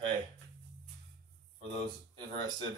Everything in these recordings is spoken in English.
hey, for those interested,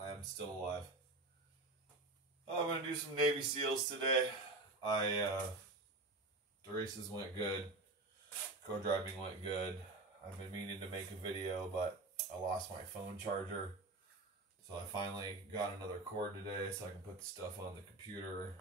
I am still alive. I'm gonna do some Navy SEALs today. I uh, the races went good. Co-driving went good. I've been meaning to make a video, but I lost my phone charger. So I finally got another cord today so I can put the stuff on the computer.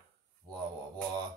Blah blah blah.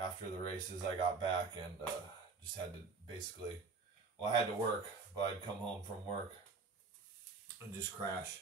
After the races, I got back and uh, just had to basically, well, I had to work, but I'd come home from work and just crash.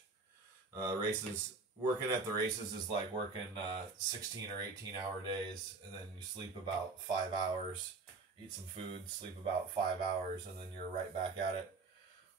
Uh, races, working at the races is like working uh, 16 or 18 hour days, and then you sleep about five hours, eat some food, sleep about five hours, and then you're right back at it.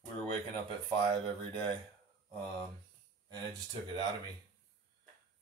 We were waking up at five every day, um, and it just took it out of me.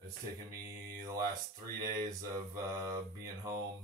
It's taken me the last three days of uh, being home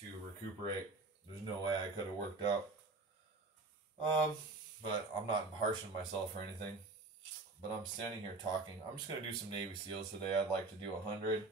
to recuperate. There's no way I could have worked out. Um, but I'm not harshing myself or anything. But I'm standing here talking. I'm just gonna do some Navy SEALs today. I'd like to do a hundred.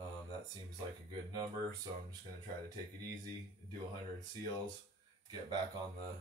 Um, that seems like a good number, so I'm just gonna try to take it easy, do a hundred SEALs, get back on the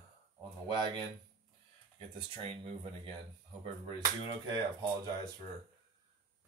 on the wagon, get this train moving again. Hope everybody's doing okay. I apologize for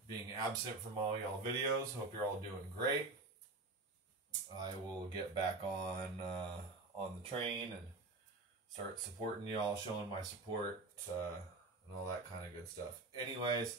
being absent from all y'all videos. Hope you're all doing great. I will get back on uh, on the train and start supporting y'all, showing my support uh, and all that kind of good stuff. Anyways,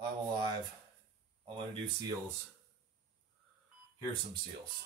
I'm alive. I'm gonna do seals. Here's some seals.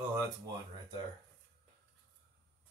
Oh, that's one right there.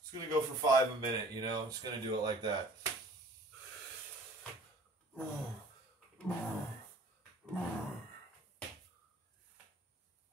Just gonna go for five a minute, you know? Just gonna do it like that.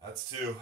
That's two.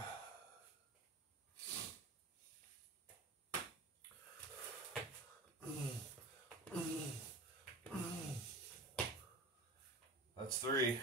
That's three.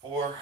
Four.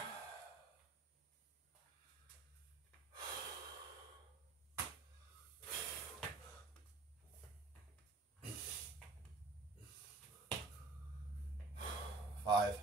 Five.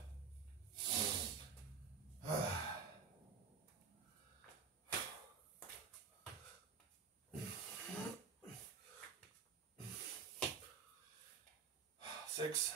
Six.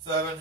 Seven.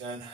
10.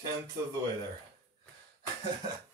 Tenth of the way there.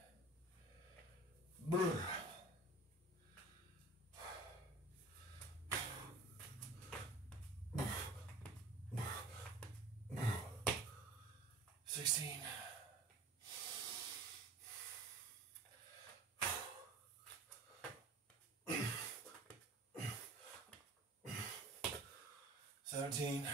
17.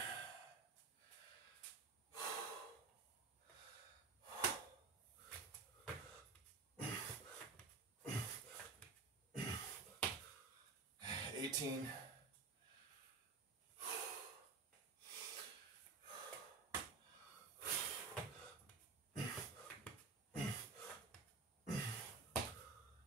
Eighteen,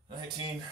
nineteen.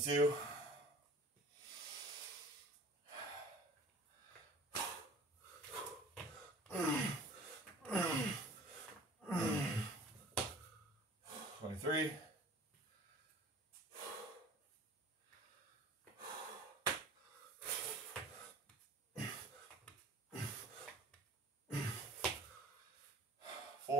22.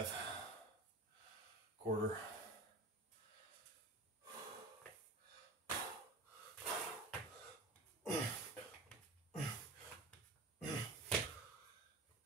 Five. Quarter.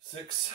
Six.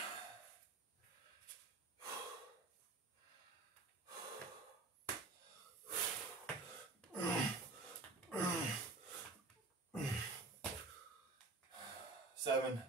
Seven.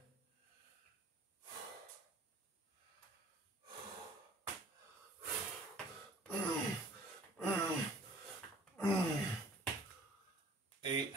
Eight.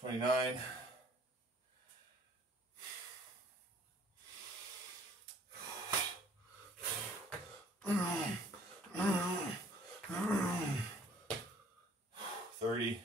Twenty-nine. Thirty.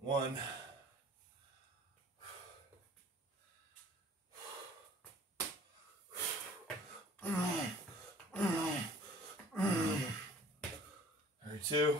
One. Thirty-two.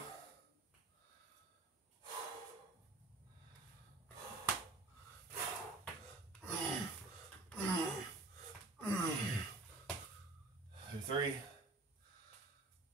Thirty-three.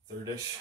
Third-ish.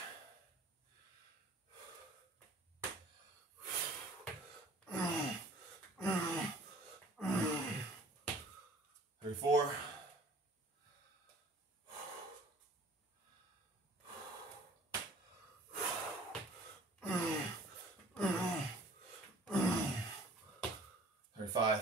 Thirty-five.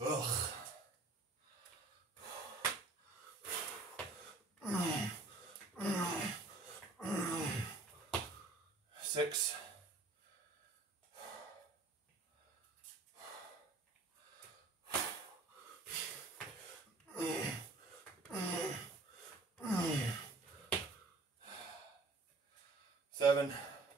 Ugh. Six.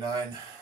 39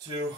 Two.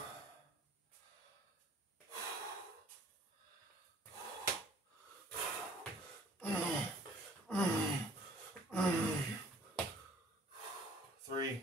Three.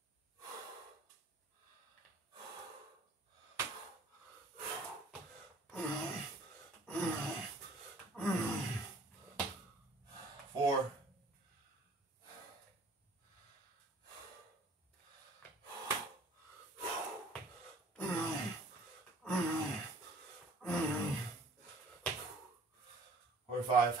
Forty-five.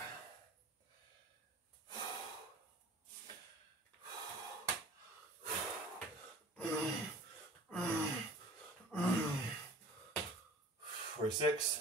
Forty-six.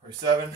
Forty-seven.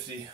50.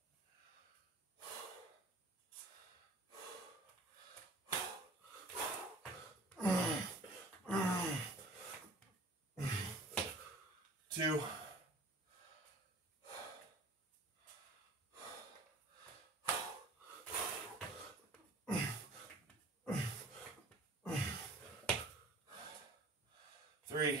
Three.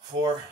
Four.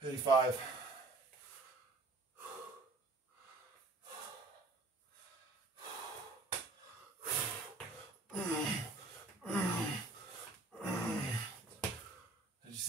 Fifty-five.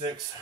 Fifty-six.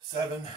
Seven.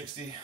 60.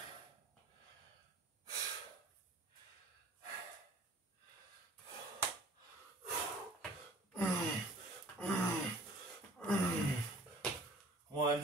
One.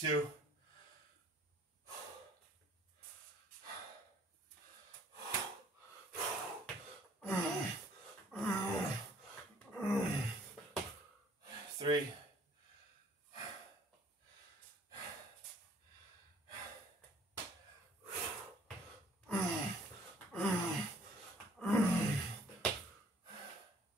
Two.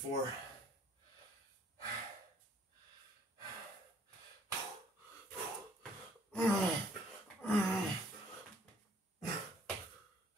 Sixty-four.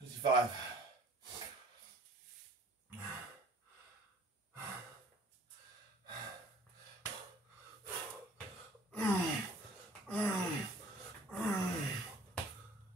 Fifty-five.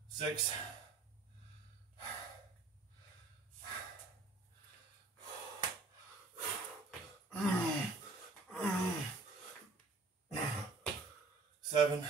Six. Seven.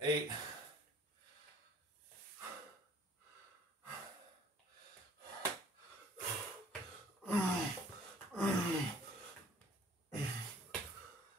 Eight.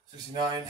Sixty-nine.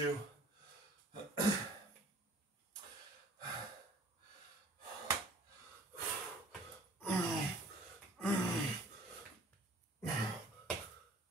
Two,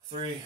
three,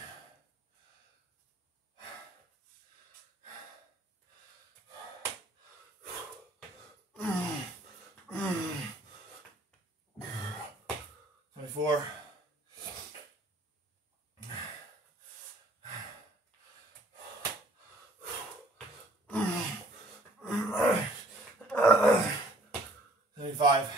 twenty-four.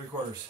Three quarters.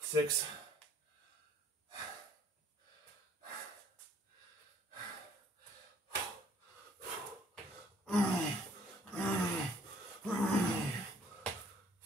Six.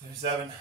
Thirty-seven.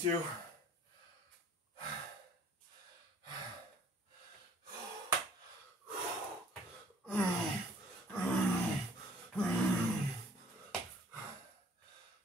two.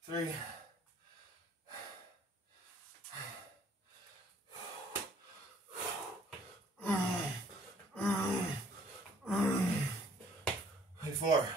Three. Four.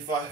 35.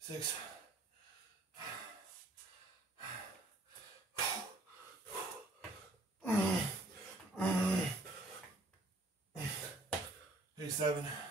Six. 7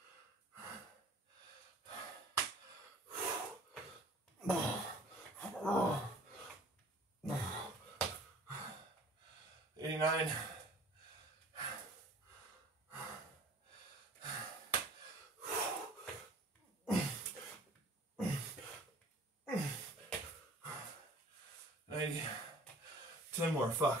Ten more. Fuck.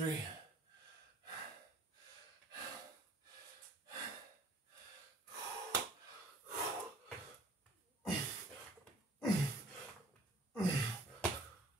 Ninety-three.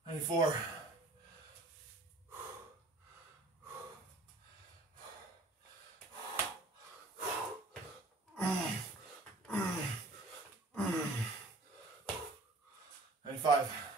Ninety-four. Ninety-five.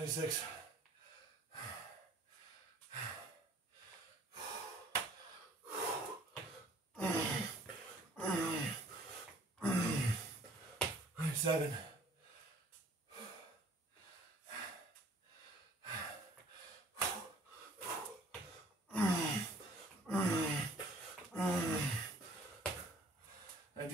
96. Seven.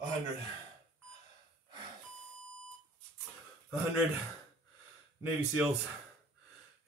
A hundred. Hundred Navy SEALs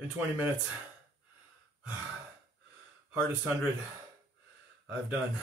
in 20 minutes. Hardest hundred I've done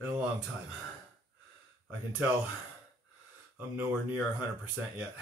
in a long time. I can tell I'm nowhere near 100% yet.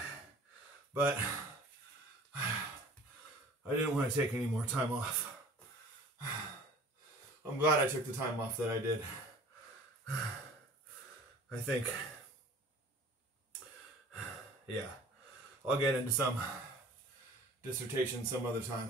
But I didn't want to take any more time off. I'm glad I took the time off that I did. I think, yeah, I'll get into some dissertation some other time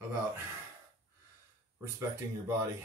about respecting your body.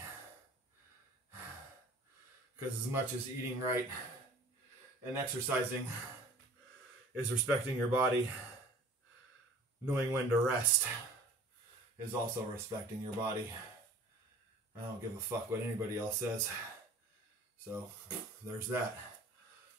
Because as much as eating right and exercising is respecting your body, knowing when to rest is also respecting your body. I don't give a fuck what anybody else says. So there's that.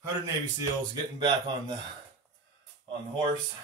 100 Navy SEALs getting back on the on the horse.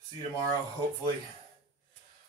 See you tomorrow, hopefully,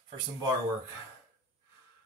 for some bar work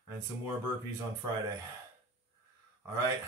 and some more burpees on Friday. All right.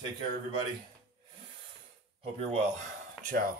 Take care, everybody. Hope you're well. Ciao.